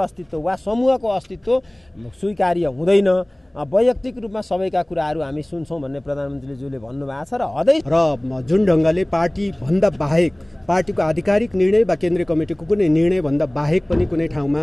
अस्तित्व वा समूहको अस्तित्व स्वीकार्य हुँदैन। वैयक्तिक रूपमा सबैका कुराहरू हामी सुन्छौँ भन्ने प्रधानमन्त्रीज्यूले भन्नुभएको छ र हदै र जुन ढङ्गले पार्टीभन्दा बाहेक पार्टीको आधिकारिक निर्णय वा केन्द्रीय कमिटीको कुनै निर्णयभन्दा बाहेक पनि कुनै ठाउँमा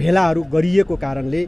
भेलाहरू गरिएको कारणले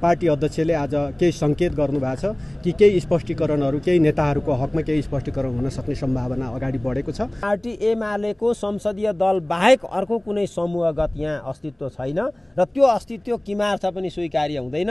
पार्टी अध्यक्षले आज केही सङ्केत गर्नुभएको छ कि केही स्पष्टीकरणहरू केही नेताहरूको हकमा केही स्पष्टीकरण हुन सक्ने सम्भावना अगाडि बढेको छ। पार्टी एमालेको संसदीय दल बाहेक अर्को कुनै समूहगत यहाँ अस्तित्व छैन र त्यो अस्तित्व किमार्थ पनि स्वीकार्य हुँदैन।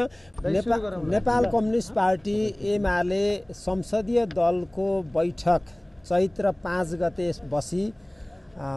नेपाल कम्युनिस्ट पार्टी एमाले संसदीय दलको बैठक चैत्र पाँच गते बसी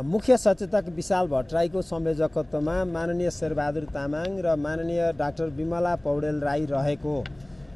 मुख्य सचेतक विशाल भट्टराईको संयोजकत्वमा माननीय शेरबहादुर तामाङ र माननीय डाक्टर विमला पौडेल राई रहेको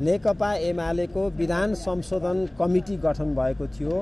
नेकपा एमालेको विधान संशोधन कमिटी गठन भएको थियो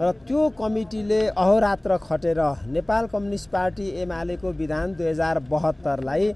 र त्यो कमिटीले अहोरात्र खटेर नेपाल कम्युनिस्ट पार्टी एमालेको विधान दुई हजार बहत्तरलाई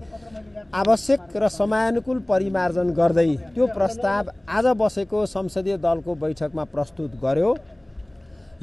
आवश्यक र समयानुकूल परिमार्जन गर्दै त्यो प्रस्ताव आज बसेको संसदीय दलको बैठकमा प्रस्तुत गर्यो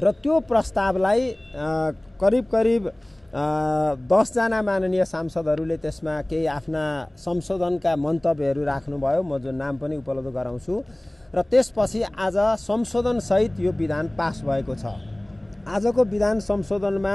र त्यो प्रस्तावलाई करिब करिब दसजना माननीय सांसदहरूले त्यसमा केही आफ्ना संशोधनका मन्तव्यहरू राख्नुभयो। म जो नाम पनि उपलब्ध गराउँछु। र त्यसपछि आज संशोधनसहित यो विधान पास भएको छ। आजको विधान संशोधनमा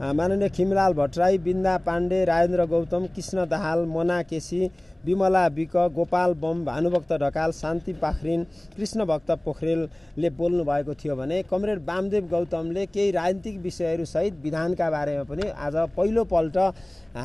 माननीय खिमलाल भट्टराई बिन्दा पाण्डे राजेन्द्र गौतम कृष्ण दाहाल मोना केसी विमला विक गोपाल बम भानुभक्त ढकाल शान्ति पाखरिन कृष्ण भक्त पोखरेलले बोल्नु भएको थियो भने कमरेड वामदेव गौतमले केही राजनीतिक विषयहरूसहित विधानका बारेमा पनि आज पहिलोपल्ट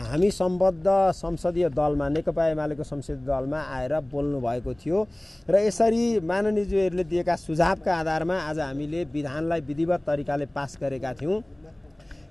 हामी सम्बद्ध संसदीय दलमा नेकपा एमालेको संसदीय दलमा आएर बोल्नु भएको थियो। र यसरी माननीयज्यूहरूले दिएका सुझावका आधारमा आज हामीले विधानलाई विधिवत तरिकाले पास गरेका थियौँ।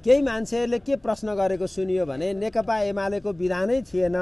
केही मान्छेहरूले के प्रश्न गरेको सुनियो भने नेकपा एमालेको विधानै थिएन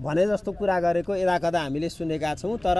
भने जस्तो कुरा गरेको यदाकदा हामीले सुनेका छौँ। तर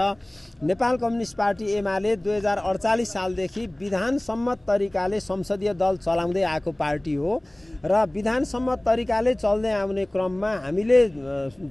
नेपाल कम्युनिस्ट पार्टी एमाले दुई हजार अडचालिस सालदेखि विधान सम्मत तरिकाले संसदीय दल चलाउँदै आएको पार्टी हो र विधान सम्मत तरिकाले चल्दै आउने क्रममा हामीले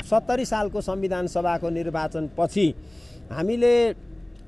सत्तरी सालको संविधान सभाको निर्वाचनपछि हामीले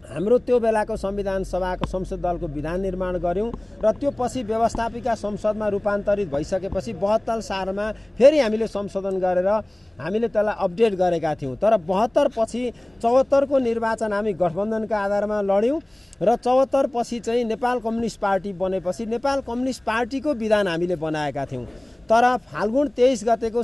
हाम्रो त्यो बेलाको संविधान सभाको संसद दलको विधान निर्माण गऱ्यौँ र त्यो पछि व्यवस्थापिका संसदमा रूपान्तरित भइसकेपछि बहत्तर सालमा फेरि हामीले संशोधन गरेर हामीले त्यसलाई अपडेट गरेका थियौँ। तर बहत्तर पछि चौहत्तरको निर्वाचन हामी गठबन्धनका आधारमा लड्यौँ र चौहत्तर पछि चाहिँ नेपाल कम्युनिस्ट पार्टी बनेपछि नेपाल कम्युनिस्ट पार्टीको विधान हामीले बनाएका थियौँ। तर फाल्गुन तेइस गतेको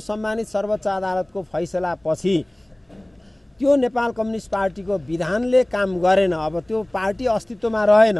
सम्मानित सर्वोच्च अदालतको फैसलापछि त्यो नेपाल कम्युनिस्ट पार्टीको विधानले काम गरेन। अब त्यो पार्टी अस्तित्वमा रहेन।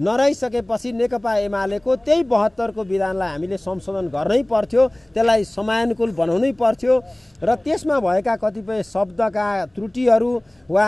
नरहिसकेपछि नेकपा एमालेको त्यही बहत्तरको विधानलाई हामीले संशोधन गर्नै पर्थ्यो त्यसलाई समयानुकूल बनाउनै पर्थ्यो र त्यसमा भएका कतिपय शब्दका त्रुटिहरू वा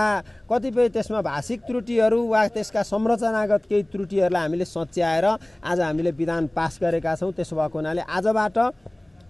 कतिपय त्यसमा भाषिक त्रुटिहरू वा त्यसका संरचनागत केही त्रुटिहरूलाई हामीले सच्याएर आज हामीले विधान पास गरेका छौँ। त्यसो भएको हुनाले आजबाट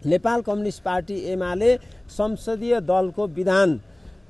नेपाल कम्युनिस्ट पार्टी एमाले संसदीय दलको विधान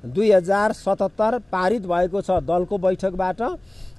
दुई हजार सतहत्तर पारित भएको छ दलको बैठकबाट।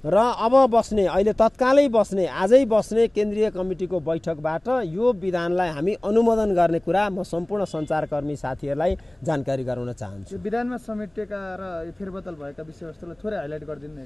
र अब बस्ने अहिले तत्कालै बस्ने आजै बस्ने केन्द्रीय कमिटीको बैठकबाट यो विधानलाई हामी अनुमोदन गर्ने कुरा म सम्पूर्ण सञ्चारकर्मी साथीहरूलाई जानकारी गराउन चाहन्छु। विधानमा समेटिएका र फेरबदल भएका विषयवस्तुलाई थोरै हाइलाइट गरिदिनु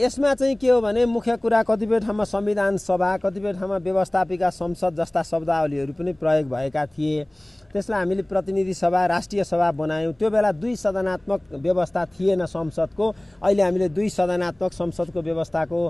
यसमा चाहिँ के हो भने मुख्य कुरा कतिपय ठाउँमा संविधान सभा कतिपय ठाउँमा व्यवस्थापिका संसद जस्ता शब्दावलीहरू पनि प्रयोग भएका थिए। त्यसलाई हामीले प्रतिनिधि सभा राष्ट्रिय सभा बनायौँ। त्यो बेला दुई सदनात्मक व्यवस्था थिएन संसदको। अहिले हामीले दुई सदनात्मक संसदको व्यवस्थाको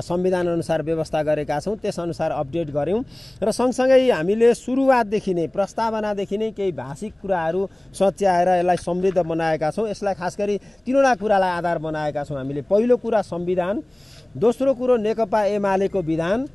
संविधान अनुसार व्यवस्था गरेका छौँ त्यसअनुसार अपडेट गऱ्यौँ। र सँगसँगै हामीले सुरुवातदेखि नै प्रस्तावनादेखि नै केही भाषिक कुराहरू सच्याएर यसलाई समृद्ध बनाएका छौँ। यसलाई खास गरी तिनवटा कुरालाई आधार बनाएका छौँ हामीले। पहिलो कुरा संविधान दोस्रो कुरो नेकपा एमालेको विधान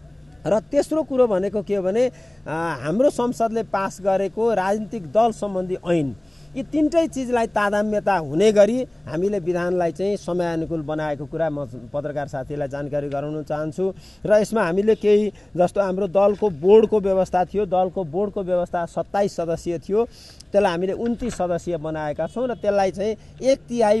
र तेस्रो कुरो भनेको के हो भने हाम्रो संसदले पास गरेको राजनीतिक दल सम्बन्धी ऐन। यी तिनटै चिजलाई तादाम्यता हुने गरी हामीले विधानलाई चाहिँ समयानुकूल बनाएको कुरा म पत्रकार साथीलाई जानकारी गराउन चाहन्छु। र यसमा हामीले केही जस्तो हाम्रो दलको बोर्डको व्यवस्था थियो दलको बोर्डको व्यवस्था सत्ताइस सदस्यीय थियो। त्यसलाई हामीले उन्तिस सदस्यीय बनाएका छौँ र त्यसलाई चाहिँ एक तिहाई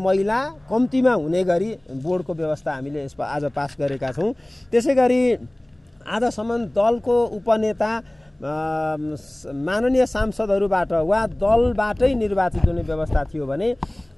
महिला कम्तीमा हुने गरी बोर्डको व्यवस्था हामीले यसमा आज पास गरेका छौँ। त्यसै गरी आजसम्म दलको उपनेता माननीय सांसदहरूबाट वा दलबाटै निर्वाचित हुने व्यवस्था थियो भने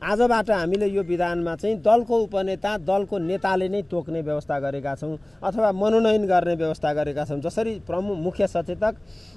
आजबाट हामीले यो विधानमा चाहिँ दलको उपनेता दलको नेताले नै तोक्ने व्यवस्था गरेका छौँ अथवा मनोनयन गर्ने व्यवस्था गरेका छौँ। जसरी प्रमुख मुख्य सचेतक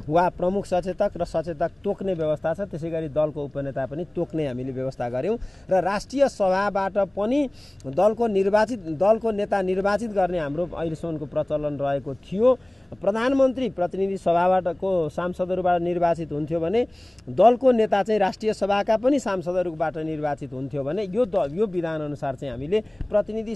वा प्रमुख सचेतक र सचेतक तोक्ने व्यवस्था छ त्यसै गरी दलको उपनेता पनि तोक्ने हामीले व्यवस्था गऱ्यौँ र राष्ट्रिय सभाबाट पनि दलको निर्वाचित दलको नेता निर्वाचित गर्ने हाम्रो अहिलेसम्मको प्रचलन रहेको थियो। प्रधानमन्त्री प्रतिनिधि सभाबाटको सांसदहरूबाट निर्वाचित हुन्थ्यो भने दलको नेता चाहिँ राष्ट्रिय सभाका पनि सांसदहरूबाट निर्वाचित हुन्थ्यो भने यो द यो विधानअनुसार चाहिँ हामीले प्रतिनिधि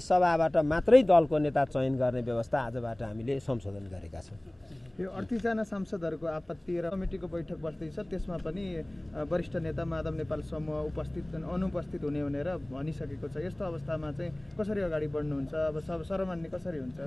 सभाबाट मात्रै दलको नेता चयन गर्ने व्यवस्था आजबाट हामीले संशोधन गरेका छौँ। यो अडतिसजना सांसदहरूको आपत्ति र कमिटीको बैठक बस्दैछ त्यसमा पनि वरिष्ठ नेता माधव नेपाल समूह उपस्थित अनुपस्थित हुने भनेर भनिसकेको छ। यस्तो अवस्थामा चाहिँ कसरी अगाडि बढ्नुहुन्छ? अब सब सर्वमान्य कसरी हुन्छ?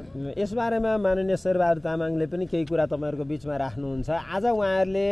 यसबारेमा माननीय शेरबहादुर तामाङले पनि केही कुरा तपाईँहरूको बिचमा राख्नुहुन्छ। आज उहाँहरूले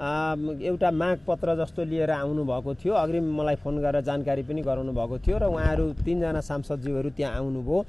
एउटा माग पत्र जस्तो लिएर आउनुभएको थियो। अग्रिम मलाई फोन गरेर जानकारी पनि गराउनु भएको थियो र उहाँहरू तिनजना सांसदज्यूहरू त्यहाँ आउनुभयो।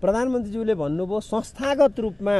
प्रधानमन्त्रीज्यूले भन्नुभयो संस्थागत रूपमा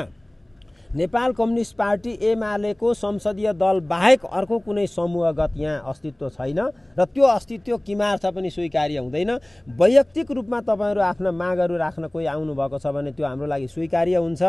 नेपाल कम्युनिस्ट पार्टी एमालेको संसदीय दल बाहेक अर्को कुनै समूहगत यहाँ अस्तित्व छैन र त्यो अस्तित्व किमार्थ पनि स्वीकार्य हुँदैन। वैयक्तिक रूपमा तपाईँहरू आफ्ना मागहरू राख्न कोही आउनुभएको छ भने त्यो हाम्रो लागि स्वीकार्य हुन्छ।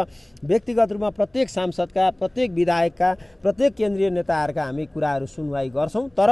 व्यक्तिगत रूपमा प्रत्येक सांसदका प्रत्येक विधायकका प्रत्येक केन्द्रीय नेताहरूका हामी कुराहरू सुनवाई गर्छौँ। तर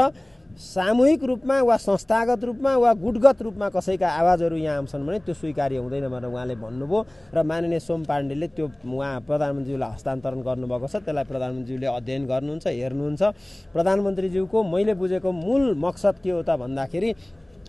सामूहिक रूपमा वा संस्थागत रूपमा वा गुटगत रूपमा कसैका आवाजहरू यहाँ आउँछन् भने त्यो स्वीकार्य हुँदैन भनेर उहाँले भन्नुभयो र माननीय सोम पाण्डेले त्यो उहाँ प्रधानमन्त्रीज्यूलाई हस्तान्तरण गर्नुभएको छ। त्यसलाई प्रधानमन्त्रीज्यूले अध्ययन गर्नुहुन्छ हेर्नुहुन्छ। प्रधानमन्त्रीज्यूको मैले बुझेको मूल मकसद के हो त भन्दाखेरि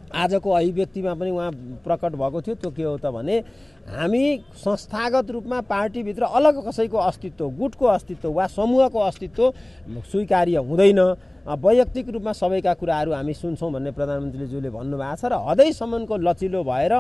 आजको अभिव्यक्तिमा पनि उहाँ प्रकट भएको थियो। त्यो के हो त भने हामी संस्थागत रूपमा पार्टीभित्र अलग कसैको अस्तित्व गुटको अस्तित्व वा समूहको अस्तित्व स्वीकार्य हुँदैन। वैयक्तिक रूपमा सबैका कुराहरू हामी सुन्छौँ भन्ने प्रधानमन्त्रीज्यूले भन्नुभएको छ र हदैसम्मको लचिलो भएर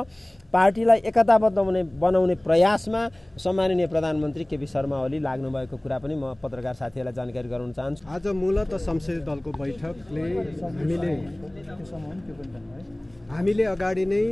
पार्टीलाई एकताबद्ध हुने बनाउने प्रयासमा सम्माननीय प्रधानमन्त्री केपी शर्मा ओली लाग्नुभएको कुरा पनि म पत्रकार साथीहरूलाई जानकारी गराउन चाहन्छु। आज मूलत संसदीय दलको बैठकले हामीले हामीले अगाडि नै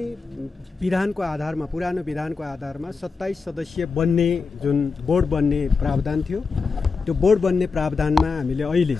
विधानको आधारमा पुरानो विधानको आधारमा सत्ताइस सदस्यीय बन्ने जुन बोर्ड बन्ने प्रावधान थियो त्यो बोर्ड बन्ने प्रावधानमा हामीले अहिले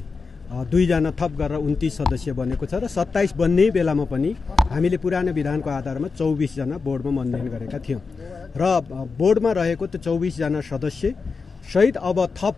दुईजना थप गरेर उन्तिस सदस्य बनेको छ र सत्ताइस बन्ने बेलामा पनि हामीले पुरानो विधानको आधारमा चौबिसजना बोर्डमा मनोनयन गरेका थियौँ। र बोर्डमा रहेको त्यो चौबिसजना सदस्य सहित अब थप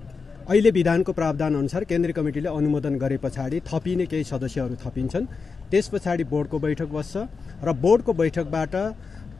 अहिले विधानको प्रावधान अनुसार केन्द्रीय कमिटीले अनुमोदन गरे पछाडि थपिने केही सदस्यहरू थपिन्छन्। त्यस पछाडि बोर्डको बैठक बस्छ र बोर्डको बैठकबाट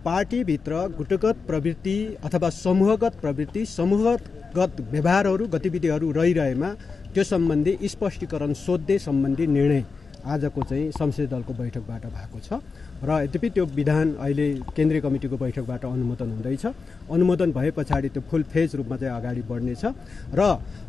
पार्टीभित्र गुटगत प्रवृत्ति अथवा समूहगत प्रवृत्ति समूहगत व्यवहारहरू गतिविधिहरू रहिरहेमा त्यो सम्बन्धी स्पष्टीकरण सोध्ने सम्बन्धी निर्णय आजको चाहिँ संसदीय दलको बैठकबाट भएको छ र यद्यपि त्यो विधान अहिले केन्द्रीय कमिटीको बैठकबाट अनुमोदन हुँदैछ। अनुमोदन भए पछाडि त्यो फुल फेज रूपमा चाहिँ अगाडि बढ्नेछ र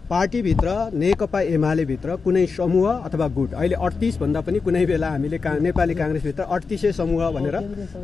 पार्टीभित्र नेकपा एमालेभित्र कुनै समूह अथवा गुट। अहिले अडतिसभन्दा पनि कुनै बेला हामीले का नेपाली काङ्ग्रेसभित्र अडतिसै समूह भनेर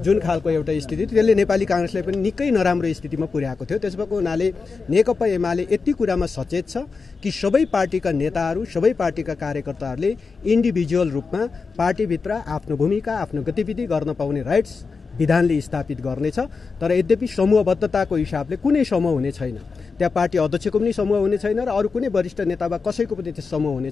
जुन खालको एउटा स्थिति त्यसले नेपाली काङ्ग्रेसलाई पनि निकै नराम्रो स्थितिमा पुर्याएको थियो। त्यस भएको हुनाले नेकपा एमाले यति कुरामा सचेत छ कि सबै पार्टीका नेताहरू सबै पार्टीका कार्यकर्ताहरूले इन्डिभिजुअल रूपमा पार्टीभित्र आफ्नो भूमिका आफ्नो गतिविधि गर्न पाउने राइट्स विधानले स्थापित गर्नेछ तर यद्यपि समूहबद्धताको हिसाबले कुनै समूह हुने छैन। त्यहाँ पार्टी अध्यक्षको पनि समूह हुने छैन र अरू कुनै वरिष्ठ नेता वा कसैको पनि त्यो समूह हुने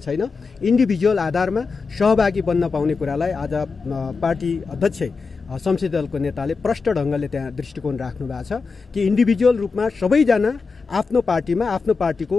छैन। इन्डिभिजुअल आधारमा सहभागी बन्न पाउने कुरालाई आज पार्टी अध्यक्ष संसदीय दलको नेताले प्रष्ट ढङ्गले त्यहाँ दृष्टिकोण राख्नु भएको छ कि इन्डिभिजुअल रूपमा सबैजना आफ्नो पार्टीमा आफ्नो पार्टीको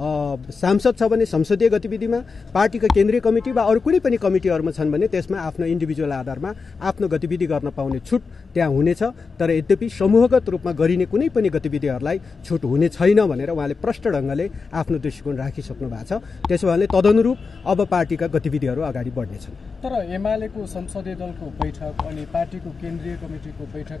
सांसद छ भने संसदीय गतिविधिमा पार्टीको केन्द्रीय कमिटी वा अरू कुनै पनि कमिटीहरूमा छन् भने त्यसमा आफ्नो इन्डिभिजुअल आधारमा आफ्नो गतिविधि गर्न पाउने छुट त्यहाँ हुनेछ। तर यद्यपि समूहगत रूपमा गरिने कुनै पनि गतिविधिहरूलाई छुट हुने छैन भनेर उहाँले प्रष्ट ढङ्गले आफ्नो दृष्टिकोण राखिसक्नु भएको छ। त्यसो भने तदनुरूप अब पार्टीका गतिविधिहरू अगाडि बढ्नेछन्। तर एमालेको संसदीय दलको बैठक अनि पार्टीको केन्द्रीय कमिटीको बैठक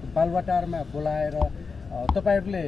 बालवाटारमा बोलाएर तपाईँहरूले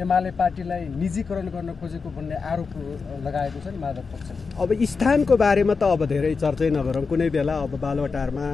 एमाले पार्टीलाई निजीकरण गर्न खोजेको भन्ने आरोप लगाएको छ नि माधव पक्षले। अब स्थानको बारेमा त अब धेरै चर्चै नगरौँ। कुनै बेला अब बालवाटारमा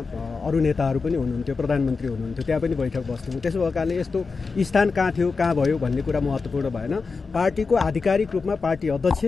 अरू नेताहरू पनि हुनुहुन्थ्यो प्रधानमन्त्री हुनुहुन्थ्यो त्यहाँ पनि बैठक बस्थ्यौँ। त्यसो भएको कारणले यस्तो स्थान कहाँ थियो कहाँ भयो भन्ने कुरा महत्त्वपूर्ण भएन। पार्टीको आधिकारिक रूपमा पार्टी अध्यक्ष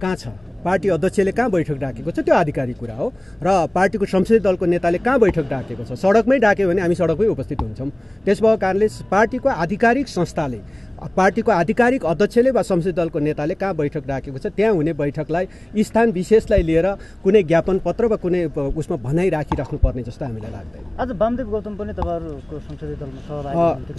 कहाँ छ? पार्टी अध्यक्षले कहाँ बैठक डाकेको छ त्यो आधिकारिक कुरा हो। र पार्टीको संसदीय दलको नेताले कहाँ बैठक डाकेको छ सडकमै डाक्यो भने हामी सडकमै उपस्थित हुन्छौँ। त्यस भएको कारणले पार्टीको आधिकारिक संस्थाले पार्टीको आधिकारिक अध्यक्षले वा संसदीय दलको नेताले कहाँ बैठक राखेको छ त्यहाँ हुने बैठकलाई स्थान विशेषलाई लिएर कुनै ज्ञापन पत्र वा कुनै उसमा भनाइ राखिराख्नुपर्ने जस्तो हामीलाई लाग्दैन। आज वामदेव गौतम पनि तपाईँहरूको संसदीय दलमा सहभागी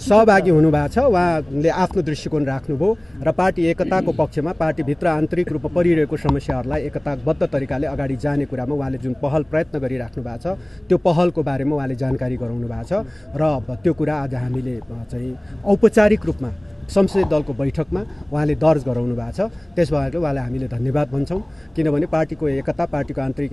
सहभागी हुनुभएको छ। उहाँले आफ्नो दृष्टिकोण राख्नुभयो र पार्टी एकताको पक्षमा पार्टीभित्र आन्तरिक रूपमा परिरहेको समस्याहरूलाई एकताबद्ध तरिकाले अगाडि जाने कुरामा उहाँले जुन पहल प्रयत्न गरिराख्नु भएको छ त्यो पहलको बारेमा उहाँले जानकारी गराउनु भएको छ र त्यो कुरा आज हामीले चाहिँ औपचारिक रूपमा संसदीय दलको बैठकमा उहाँले दर्ज गराउनु भएको छ। त्यस भएर उहाँलाई हामीले धन्यवाद भन्छौँ। किनभने पार्टीको एकता पार्टीको आन्तरिक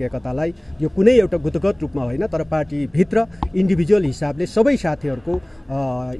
एकतालाई यो कुनै एउटा गुतगत रूपमा होइन तर पार्टीभित्र इन्डिभिजुअल हिसाबले सबै साथीहरूको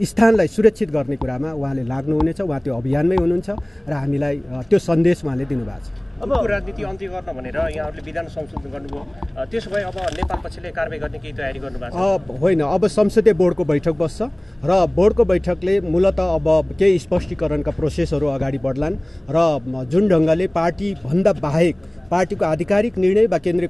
स्थानलाई सुरक्षित गर्ने कुरामा उहाँले लाग्नुहुनेछ। उहाँ त्यो अभियानमै हुनुहुन्छ र हामीलाई त्यो सन्देश उहाँले दिनुभएको छ। अब राजनीति अन्त्य गर्न भनेर यहाँहरूले विधान संशोधन गर्नुभयो। त्यसो भए अब नेपाल पक्षले कारवाही गर्ने केही तयारी गर्नुभएको होइन अब संसदीय बोर्डको बैठक बस्छ र बोर्डको बैठकले मूलत अब केही स्पष्टीकरणका प्रोसेसहरू अगाडि बढ्लान् र जुन ढङ्गले पार्टीभन्दा बाहेक पार्टीको आधिकारिक निर्णय वा केन्द्रीय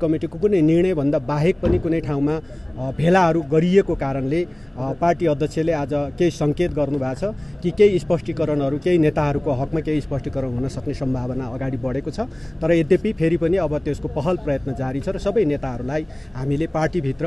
कमिटीको कुनै निर्णयभन्दा बाहेक पनि कुनै ठाउँमा भेलाहरू गरिएको कारणले पार्टी अध्यक्षले आज केही सङ्केत गर्नुभएको छ कि केही स्पष्टीकरणहरू केही नेताहरूको हकमा केही स्पष्टीकरण हुन सक्ने सम्भावना अगाडि बढेको छ। तर यद्यपि फेरि पनि अब त्यसको पहल प्रयत्न जारी छ र सबै नेताहरूलाई हामीले पार्टीभित्र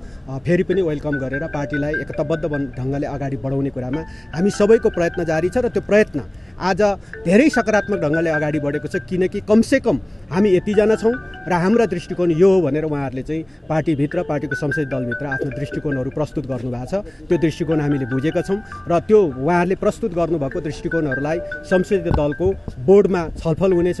फेरि पनि वेलकम गरेर पार्टीलाई एकताबद्ध ढङ्गले अगाडि बढाउने कुरामा हामी सबैको प्रयत्न जारी छ र त्यो प्रयत्न आज धेरै सकारात्मक ढङ्गले अगाडि बढेको छ। किनकि कमसेकम हामी यतिजना छौँ र हाम्रा दृष्टिकोण यो हो भनेर उहाँहरूले चाहिँ पार्टीभित्र पार्टीको संसदीय दलभित्र आफ्नो दृष्टिकोणहरू प्रस्तुत गर्नुभएको छ। त्यो दृष्टिकोण हामीले बुझेका छौँ र त्यो उहाँहरूले प्रस्तुत गर्नुभएको दृष्टिकोणहरूलाई संसदीय दलको बोर्डमा छलफल हुनेछ।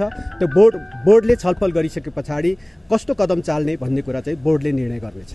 त्यो बोर्ड बोर्डले छलफल गरिसके पछाडि कस्तो कदम चाल्ने भन्ने कुरा चाहिँ बोर्डले निर्णय गर्नेछ।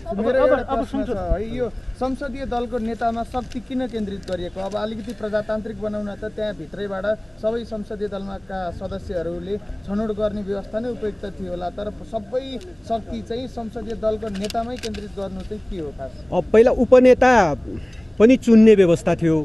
यो संसदीय दलको नेतामा शक्ति किन केन्द्रित गरिएको? अब अलिकति प्रजातान्त्रिक बनाउन त त्यहाँ भित्रैबाट सबै संसदीय दलमाका सदस्यहरूले छनौट गर्ने व्यवस्था नै उपयुक्त थियो होला तर सबै शक्ति चाहिँ संसदीय दलको नेतामै केन्द्रित गर्नु चाहिँ के हो खास? पहिला उपनेता पनि चुन्ने व्यवस्था थियो।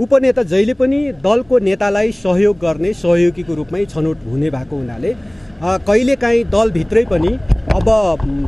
उपनेता जहिले पनि दलको नेतालाई सहयोग गर्ने सहयोगीको रूपमै छनौट हुने भएको हुनाले कहिलेकाहीँ दलभित्रै पनि अब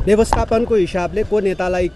व्यवस्थापनको हिसाबले को नेतालाई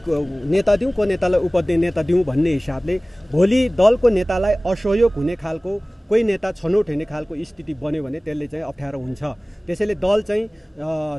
नेता दिउँ को नेतालाई उपनेता दिउँ भन्ने हिसाबले भोलि दलको नेतालाई असहयोग हुने खालको कोही नेता छनौट हुने खालको स्थिति बन्यो भने त्यसले चाहिँ अप्ठ्यारो हुन्छ। त्यसैले दल चाहिँ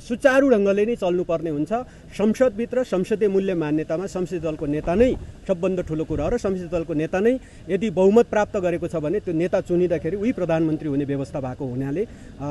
सुचारू ढङ्गले नै चल्नुपर्ने हुन्छ। संसदभित्र संसदीय मूल्य मान्यतामा संसदीय दलको नेता नै सबभन्दा ठुलो कुरा हो र संसदीय दलको नेता नै यदि बहुमत प्राप्त गरेको छ भने त्यो नेता चुनिँदाखेरि उही प्रधानमन्त्री हुने व्यवस्था भएको हुनाले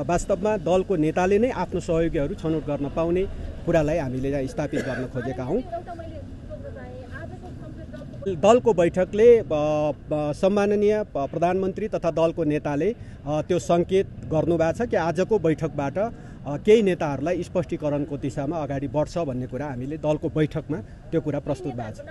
वास्तवमा दलको नेताले नै आफ्नो सहयोगीहरू छनौट गर्न पाउने कुरालाई हामीले स्थापित गर्न खोजेका हौँ। दलको बैठकले सम्माननीय प्रधानमन्त्री तथा दलको नेताले त्यो सङ्केत गर्नुभएको छ कि आजको बैठकबाट केही नेताहरूलाई स्पष्टीकरणको दिशामा अगाडि बढ्छ भन्ने कुरा हामीले दलको बैठकमा त्यो कुरा प्रस्तुत भएको छ।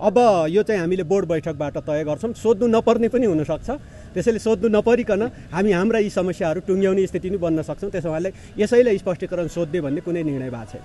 अब यो चाहिँ हामीले बोर्ड बैठकबाट तय गर्छौँ। सोध्नु नपर्ने पनि हुनसक्छ। त्यसैले सोध्नु नपरिकन हामी हाम्रा यी समस्याहरू टुङ्ग्याउने स्थिति नै बन्न सक्छौँ। त्यसो भए यसैले स्पष्टीकरण सोध्ने भन्ने कुनै निर्णय भएको छैन।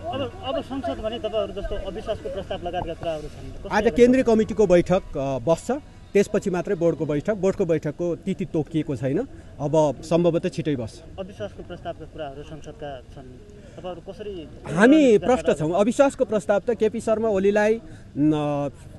आज केन्द्रीय कमिटीको बैठक बस्छ। त्यसपछि मात्रै बोर्डको बैठक। बोर्डको बैठकको तिथि तोकिएको छैन। अब सम्भवतः छिटै बस्छ। अविश्वासको प्रस्तावका कुराहरू संसदका छन्। कसरी हामी प्रष्ट छौँ। अविश्वासको प्रस्ताव त केपी शर्मा ओलीलाई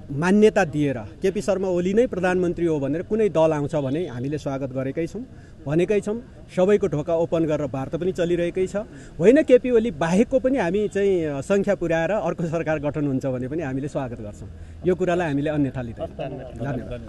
मान्यता दिएर केपी शर्मा ओली नै प्रधानमन्त्री हो भनेर कुनै दल आउँछ भने हामीले स्वागत गरेकै छौँ भनेकै छौँ। सबैको ढोका ओपन गरेर वार्ता पनि चलिरहेकै छ। होइन केपी ओली बाहेकको पनि हामी चाहिँ सङ्ख्या पुर्याएर अर्को सरकार गठन हुन्छ भने पनि हामीले स्वागत गर्छौँ। यो कुरालाई हामीले अन्यथा लिँदै धन्यवाद।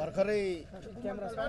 भर्खरै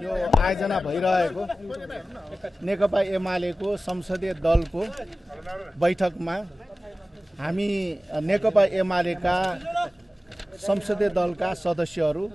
यो आयोजना भइरहेको नेकपा एमालेको संसदीय दलको बैठकमा हामी नेकपा एमालेका संसदीय दलका सदस्यहरू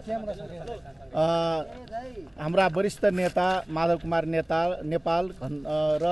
हाम्रा वरिष्ठ नेता माधव कुमार नेता नेपाल र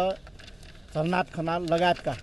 झलनाथ खनाल लगायतका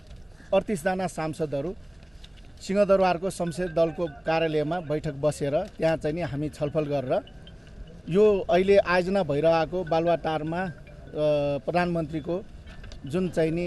अडतिसजना सांसदहरू सिंहदरबारको संसदीय दलको कार्यालयमा बैठक बसेर त्यहाँ चाहिँ नि हामी छलफल गरेर यो अहिले आयोजना भइरहेको बालुवाटारमा प्रधानमन्त्रीको जुन चाहिँ नि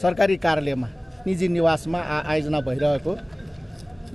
सरकारी कार्यालयमा निजी निवासमा आयोजना भइरहेको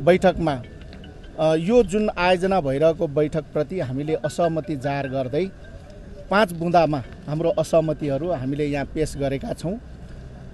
बैठकमा यो जुन आयोजना भइरहेको बैठकप्रति हामीले असहमति जाहेर गर्दै पाँच बुँदामा हाम्रो असहमतिहरू हामीले यहाँ पेस गरेका छौँ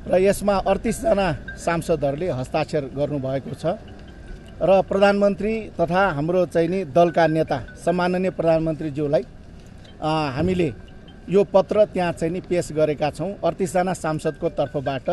र यसमा अडतिसजना सांसदहरूले हस्ताक्षर गर्नुभएको छ र प्रधानमन्त्री तथा हाम्रो चाहिँ नि दलका नेता सम्माननीय प्रधानमन्त्रीज्यूलाई हामीले यो पत्र त्यहाँ चाहिँ नि पेस गरेका छौँ। अडतिसजना सांसदको तर्फबाट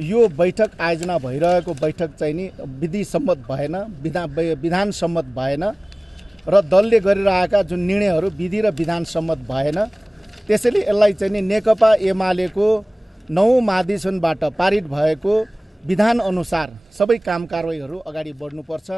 यो बैठक आयोजना भइरहेको बैठक चाहिँ नि विधि सम्मत भएन विधा विधान सम्मत भएन र दलले गरिरहेका जुन निर्णयहरू विधि र विधान सम्मत भएन त्यसैले यसलाई चाहिँ नि नेकपा एमालेको नौ महाधिवेशनबाट पारित भएको विधान अनुसार सबै काम कारवाहीहरू अगाडि बढ्नुपर्छ।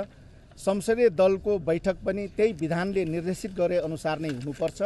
संसदीय दलको बैठक पनि त्यही विधानले निर्देशित गरे अनुसार नै हुनुपर्छ।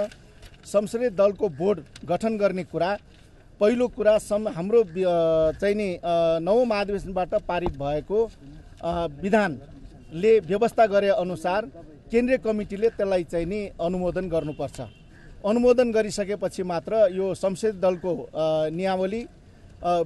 संसदीय दलको बोर्ड गठन गर्ने कुरा पहिलो कुरा सम हाम्रो चाहिँ नि नौ महाधिवेशनबाट पारित भएको विधानले व्यवस्था गरे अनुसार केन्द्रीय कमिटीले त्यसलाई चाहिँ नि अनुमोदन गर्नुपर्छ। अनुमोदन गरिसकेपछि मात्र यो संसदीय दलको नियावली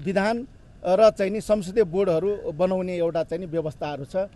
विधान र चाहिँ नि संसदीय बोर्डहरू बनाउने एउटा चाहिँ नि व्यवस्थाहरू छ।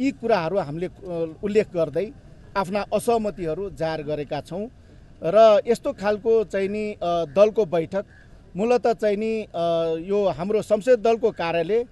यी कुराहरू हामीले उल्लेख गर्दै आफ्ना असहमतिहरू जाहेर गरेका छौँ। र यस्तो खालको चाहिँ नि दलको बैठक मूलत चाहिँ नि यो हाम्रो संसद दलको कार्यालय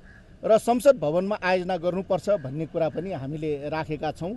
र संसद भवनमा आयोजना गर्नुपर्छ भन्ने कुरा पनि हामीले राखेका छौँ।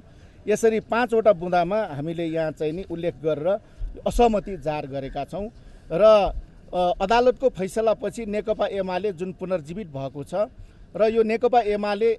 यसरी पाँचवटा बुँदामा हामीले यहाँ चाहिँ नि उल्लेख गरेर असहमति जाहेर गरेका छौँ र अदालतको फैसलापछि नेकपा एमाले जुन पुनर्जीवित भएको छ र यो नेकपा एमाले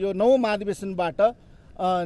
यो नौ महाधिवेशनबाट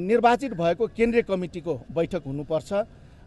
निर्वाचित भएको केन्द्रीय कमिटीको बैठक हुनुपर्छ।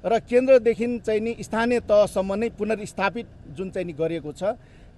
र केन्द्रदेखि चाहिँ नि स्थानीय तहसम्म नै पुनर्स्थापित जुन चाहिँ नि गरिएको छ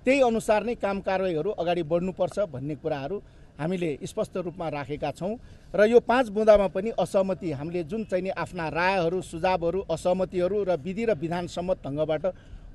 त्यही अनुसार नै काम कारवाहीहरू अगाडि बढ्नुपर्छ भन्ने कुराहरू हामीले स्पष्ट रूपमा राखेका छौँ। र यो पाँच बुँदामा पनि असहमति हामीले जुन चाहिँ नि आफ्ना रायहरू सुझावहरू असहमतिहरू र विधि र विधान सम्मत ढङ्गबाट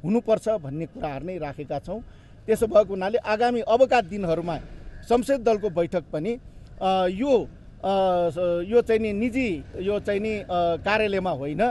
हुनुपर्छ भन्ने कुराहरू नै राखेका छौँ। त्यसो भएको हुनाले आगामी अबका दिनहरूमा संसद दलको बैठक पनि यो यो चाहिँ नि निजी यो चाहिँ नि कार्यालयमा होइन।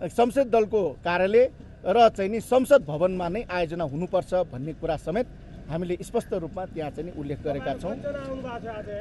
संसद दलको कार्यालय र चाहिँ नि संसद भवनमा नै आयोजना हुनुपर्छ भन्ने कुरा समेत हामीले स्पष्ट रूपमा त्यहाँ चाहिँ उल्लेख गरेका छौँ।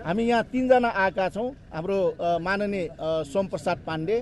हामी यहाँ तिनजना आएका छौँ। हाम्रो माननीय सोमप्रसाद पाण्डे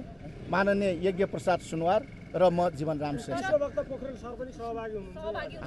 माननीय यज्ञ प्रसाद सुनवार र म जीवन राम श्रेष्ठ।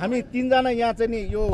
हामी तिनजना यहाँ चाहिँ नि यो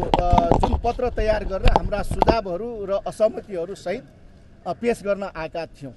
जुन पत्र तयार गरेर हाम्रा सुझावहरू र असहमतिहरू सहित पेस गर्न आएका थियौँ।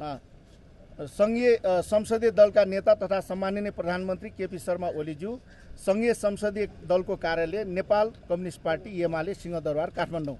सङ्घीय संसदीय दलका नेता तथा सम्माननीय प्रधानमन्त्री केपी शर्मा ओलीज्यू सङ्घीय संसदीय दलको कार्यालय नेपाल कम्युनिस्ट पार्टी एमाले सिंहदरबार काठमाडौँ।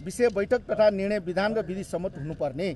विषय बैठक तथा निर्णय विधान र विधि सम्मत हुनुपर्ने।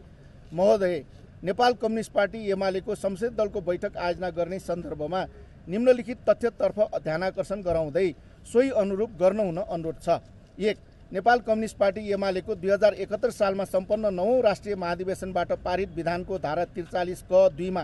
महोदय नेपाल कम्युनिस्ट पार्टी एमालेको संसदीय दलको बैठक आयोजना गर्ने सन्दर्भमा निम्नलिखित तथ्यतर्फ ध्यानाकर्षण गराउँदै सोही अनुरूप गर्न हुन अनुरोध छ। एक नेपाल कम्युनिस्ट पार्टी एमालेको दुई हजार एकहत्तर सालमा सम्पन्न नवौँ राष्ट्रिय महाधिवेशनबाट पारित विधानको धारा त्रिचालिस क दुईमा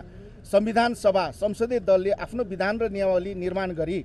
संविधान सभा संसदीय दलले आफ्नो विधान र नियमावली निर्माण गरी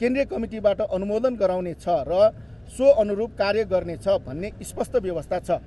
केन्द्रीय कमिटीबाट अनुमोदन गराउने छ र सो अनुरूप कार्य गर्नेछ भन्ने स्पष्ट व्यवस्था छ।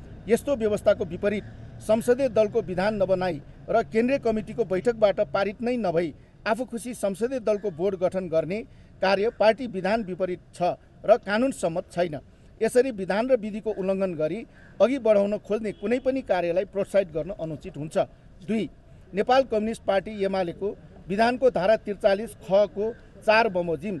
यस्तो व्यवस्थाको विपरीत संसदीय दलको विधान नबनाई र केन्द्रीय कमिटीको बैठकबाट पारित नै नभई आफू खुसी संसदीय दलको बोर्ड गठन गर्ने कार्य पार्टी विधान विपरीत छ र कानुन सम्मत छैन। यसरी विधान र विधिको उल्लङ्घन गरी अघि बढाउन खोज्ने कुनै पनि कार्यलाई प्रोत्साहित गर्न अनुचित हुन्छ। दुई नेपाल कम्युनिस्ट पार्टी एमालेको विधानको धारा त्रिचालिस खको चार बमोजिम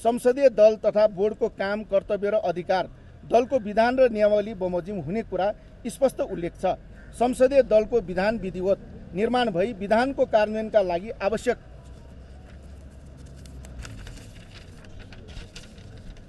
संसदीय दल तथा बोर्डको काम कर्तव्य र अधिकार दलको विधान र नियमावली बमोजिम हुने कुरा स्पष्ट उल्लेख छ। संसदीय दलको विधान विधिवत निर्माण भई विधानको कार्यान्वयनका लागि आवश्यक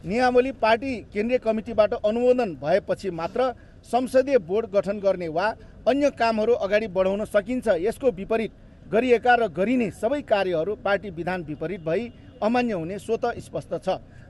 नियमावली पार्टी केन्द्रीय कमिटीबाट अनुमोदन भएपछि मात्र संसदीय बोर्ड गठन गर्ने वा अन्य कामहरू अगाडि बढाउन सकिन्छ। यसको विपरीत गरिएका र गरिने सबै कार्यहरू पार्टी विधान विपरीत भई अमान्य हुने स्वत स्पष्ट छ।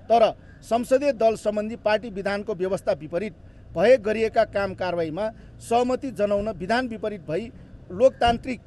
तर संसदीय दल सम्बन्धी पार्टी विधानको व्यवस्था विपरीत भए गरिएका काम कारवाहीमा सहमति जनाउन विधान विपरीत भई लोकतान्त्रिक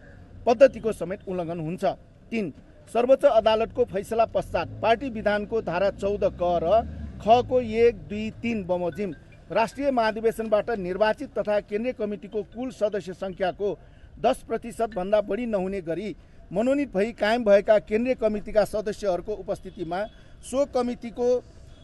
पद्धतिको समेत उल्लङ्घन हुन्छ। तिन सर्वोच्च अदालतको फैसला पश्चात पार्टी विधानको धारा चौध क र खको एक दुई तिन बमोजिम। राष्ट्रिय महाधिवेशनबाट निर्वाचित तथा केन्द्रीय कमिटीको कुल सदस्य सङ्ख्याको दस प्रतिशतभन्दा बढी नहुने गरी मनोनित भई कायम भएका केन्द्रीय कमिटीका सदस्यहरूको उपस्थितिमा सो कमिटीको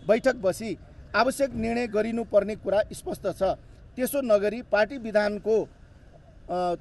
बैठक बसी आवश्यक निर्णय गरिनुपर्ने कुरा स्पष्ट छ। त्यसो नगरी पार्टी विधानको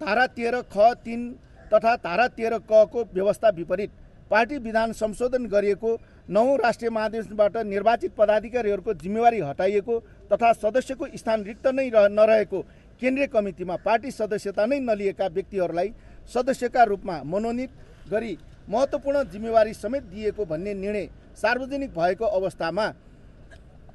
धारा तेह्र ख तिन तथा धारा तेह्र कको व्यवस्था विपरीत पार्टी विधान संशोधन गरिएको नौ राष्ट्रिय महाधिवेशनबाट निर्वाचित पदाधिकारीहरूको जिम्मेवारी हटाइएको तथा सदस्यको स्थान रिक्त नै रह नरहेको केन्द्रीय कमिटीमा पार्टी सदस्यता नै नलिएका व्यक्तिहरूलाई सदस्यका रूपमा मनोनित गरी महत्त्वपूर्ण जिम्मेवारी समेत दिएको भन्ने निर्णय सार्वजनिक भएको अवस्थामा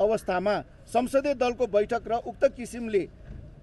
अवस्थामा संसदीय दलको बैठक र उक्त किसिमले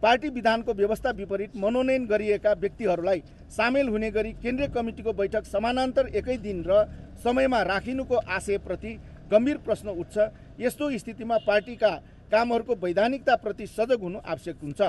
पार्टी विधानको व्यवस्था विपरीत मनोनयन गरिएका व्यक्तिहरूलाई सामेल हुने गरी केन्द्रीय कमिटीको बैठक समानान्तर एकै दिन र समयमा राखिनुको आशयप्रति गम्भीर प्रश्न उठ्छ। यस्तो स्थितिमा पार्टीका कामहरूको वैधानिकताप्रति सजग हुनु आवश्यक हुन्छ।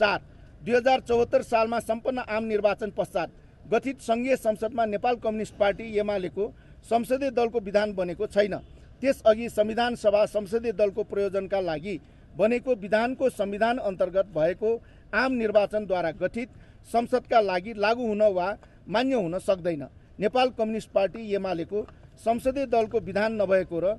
चार दुई हजार चौहत्तर सालमा सम्पन्न आम निर्वाचन पश्चात गठित सङ्घीय संसदमा नेपाल कम्युनिस्ट पार्टी एमालेको संसदीय दलको विधान बनेको छैन। त्यसअघि संविधान सभा संसदीय दलको प्रयोजनका लागि बनेको विधानको संविधान अन्तर्गत भएको आम निर्वाचनद्वारा गठित संसदका लागि लागू हुन वा मान्य हुन सक्दैन। नेपाल कम्युनिस्ट पार्टी एमालेको संसदीय दलको विधान नभएको र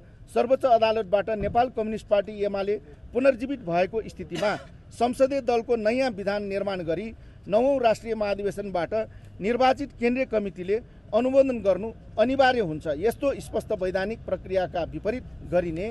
सर्वोच्च अदालतबाट नेपाल कम्युनिस्ट पार्टी एमाले पुनर्जीवित भएको स्थितिमा संसदीय दलको नयाँ विधान निर्माण गरी नवौँ राष्ट्रिय महाधिवेशनबाट निर्वाचित केन्द्रीय कमिटीले अनुमोदन गर्नु अनिवार्य हुन्छ। यस्तो स्पष्ट वैधानिक प्रक्रियाका विपरीत गरिने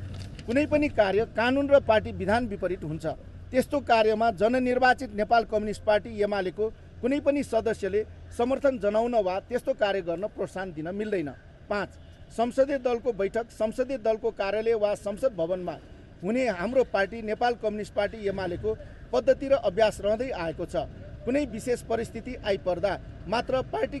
कुनै पनि कार्य कानुन र पार्टी विधान विपरीत हुन्छ। त्यस्तो कार्यमा जननिर्वाचित नेपाल कम्युनिस्ट पार्टी एमालेको कुनै पनि सदस्यले समर्थन जनाउन वा त्यस्तो कार्य गर्न प्रोत्साहन दिन मिल्दैन। पाँच संसदीय दलको बैठक संसदीय दलको कार्यालय वा संसद भवनमा हुने हाम्रो पार्टी नेपाल कम्युनिस्ट पार्टी एमालेको पद्धति र अभ्यास रहँदै आएको छ। कुनै विशेष परिस्थिति आइपर्दा मात्र पार्टी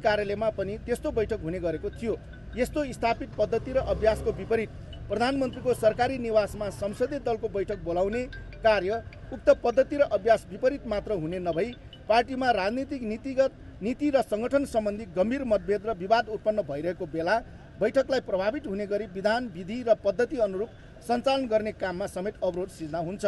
कार्यालयमा पनि त्यस्तो बैठक हुने गरेको थियो। यस्तो स्थापित पद्धति र अभ्यासको विपरीत प्रधानमन्त्रीको सरकारी निवासमा संसदीय दलको बैठक बोलाउने कार्य उक्त पद्धति र अभ्यास विपरीत मात्र हुने नभई पार्टीमा राजनीतिक नीतिगत नीति र सङ्गठन सम्बन्धी गम्भीर मतभेद र विवाद उत्पन्न भइरहेको बेला बैठकलाई प्रभावित हुने गरी विधान विधि र पद्धति अनुरूप सञ्चालन गर्ने काममा समेत अवरोध सिर्जना हुन्छ।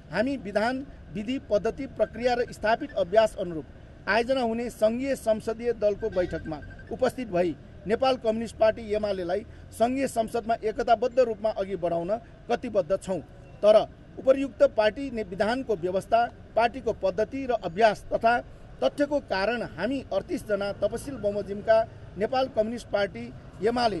हामी विधान विधि पद्धति प्रक्रिया र स्थापित अभ्यास अनुरूप आयोजना हुने सङ्घीय संसदीय दलको बैठकमा उपस्थित भई नेपाल कम्युनिस्ट पार्टी एमालेलाई सङ्घीय संसदमा एकताबद्ध रूपमा अघि बढाउन कटिबद्ध छौँ। तर उपयुक्त पार्टी विधानको व्यवस्था पार्टीको पद्धति र अभ्यास तथा तथ्यको कारण हामी अडतिसजना तपसिल बमोजिमका नेपाल कम्युनिस्ट पार्टी एमाले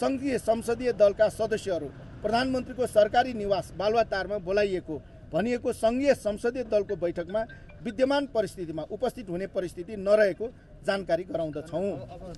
सङ्घीय संसदीय दलका सदस्यहरू प्रधानमन्त्रीको सरकारी निवास बालुवाटारमा बोलाइएको भनिएको सङ्घीय संसदीय दलको बैठकमा विद्यमान परिस्थितिमा उपस्थित हुने परिस्थिति नरहेको जानकारी गराउँदछौँ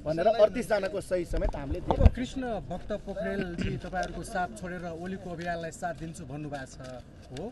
भनेर अडतिसजनाको सही समेत हामीले अब कृष्ण भक्त पोखरेलजी तपाईँहरूको साथ छोडेर ओलीको अभियानलाई साथ दिन्छु भन्नुभएको छ हो?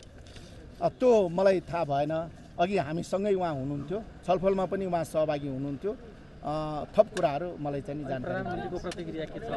त्यो मलाई थाहा भएन। अघि हामीसँगै उहाँ हुनुहुन्थ्यो। छलफलमा पनि उहाँ सहभागी हुनुहुन्थ्यो। अ, थप कुराहरू मलाई चाहिँ नि जानकारी प्रधानमन्त्रीको प्रतिक्रिया के छ?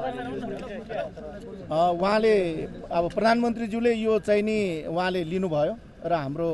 अ, उहाँले अब प्रधानमन्त्रीज्यूले यो चाहिँ नि उहाँले लिनुभयो। र हाम्रो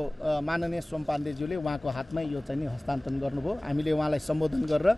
माननीय सोम पाण्डेज्यूले उहाँको हातमै यो चाहिँ नि हस्तान्तरण गर्नुभयो। हामीले उहाँलाई सम्बोधन गरेर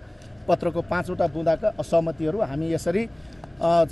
पत्रको पाँचवटा बुँदाका असहमतिहरू हामी यसरी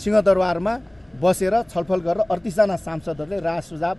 सिंहदरबारमा बसेर छलफल गरेर अडतिसजना सांसदहरूले राय सुझाव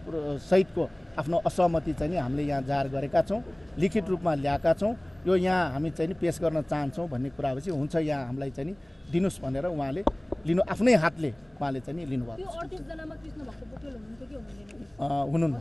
सहितको आफ्नो असहमति चाहिँ नि हामीले यहाँ जाहेर गरेका छौँ लिखित रूपमा ल्याएका छौँ। यो यहाँ हामी चाहिँ नि पेस गर्न चाहन्छौँ भन्ने कुरा हुन्छ यहाँ हामीलाई चाहिँ नि दिनुहोस् भनेर उहाँले लिनु आफ्नै हातले उहाँले चाहिँ नि लिनुभएको त्यो अडतिस जनामा कृष्ण भक्त पोखरेल हुनुहुन्थ्यो कि हुनुहुँदैन अ, हुनुहुन्न।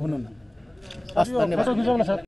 हुनुहुन्न। हस् धन्यवाद।